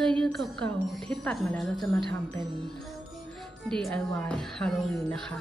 สื้อยืดเก่าๆที่ตัดมาแล้วเราจะมาทำเป็น DIY ฮาโลวีนนะคะ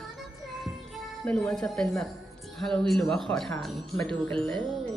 ไม่รู้ว่าจะเป็นแบบฮาโลวีนหรือว่าขอทานมาดูกันเลย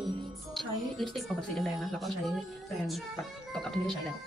ใช้ลิปสติกออกแบบสีแดงๆนะแล้วก็ใช้แปรงปัดกับๆที่ไม่ได้ใช้แล้ว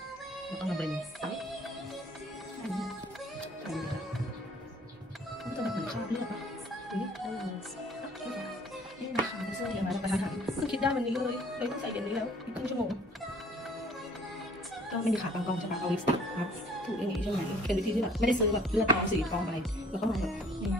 แล้วต้องมาเบลนด์อันนี้อันนี้อันนี้นะมันจะแบบเหมือนคราบเลือดปะอุ้ยได้เลยนี่นะคะเสื้อเทียมมาแล้วประทานหันเพิ่งคิดได้วันนี้เลยเลยต้องใส่เย็นนี้แล้วอีกครึ่งชั่วโมง ก็ไม่มีขาตั้งกล้องใช่ปะเอาลิปสติกมาถูอย่างงี้ใช่ไหมเป็นวิธีที่แบบไม่ได้ซื้อแบบเลือดทองสีทองอะไปแล้วก็มาแบบนี่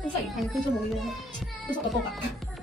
ต้อใส่ภายในครึ่งชั่วโมงนี้แล้วรู้สึกปรงอะ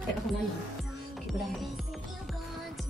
แต่ก็ทำได้อยู่คิดว่าได้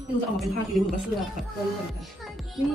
ไม่รู้จะเอามาเป็นผ้ากี่ริ้วหรือว่าเสื้อแบบเสื้อเหมือนกันนี่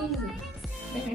ได้ไหม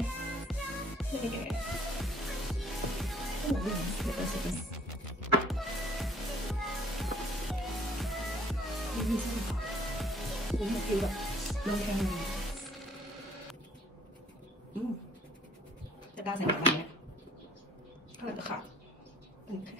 ได้ไหมแกไม่เหมือนกันเดี๋ยวไปเสร็จเลยนี่มีเส้นขาวนี่แบบฟิวแบบลงแค่นี้อืมจะ กล้าใส่แบบนี้ถ้าเราจะขาดโอเค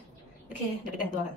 โอเค เดี๋ยวไปแต่งตัวกัน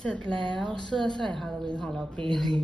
เสร็จแล้วเสื้อใส่ฮาโลวีนของเราปีนี้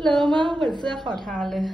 เลอะมากเหมือนเสื้อขอทานเลย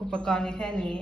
อุปกรณ์มีแค่นี้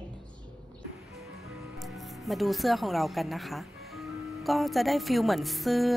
มาดูเสื้อของเรากันนะคะ ก็จะได้ฟิลเหมือนเสื้อ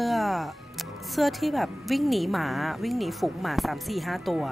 เสื้อที่แบบวิ่งหนีหมาวิ่งหนีฝูงหมาสามสี่ห้าตัว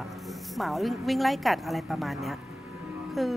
หมาวิ่งวิ่งไล่กัดอะไรประมาณเนี้ย คือ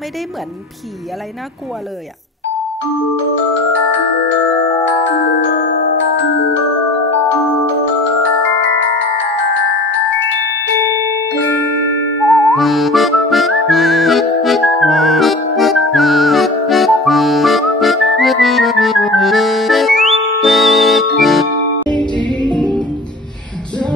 ไม่ได้เหมือนผีอะไรน่ากลัวเลยอะ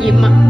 พยาบา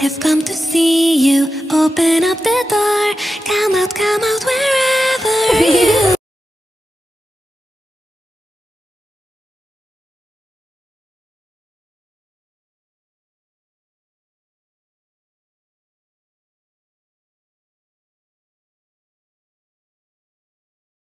have come to see you. Open up the door, come out, come out